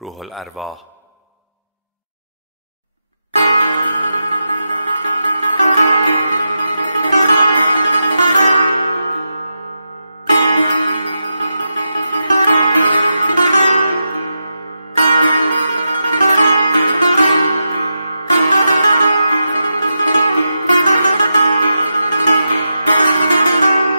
روح الارواح.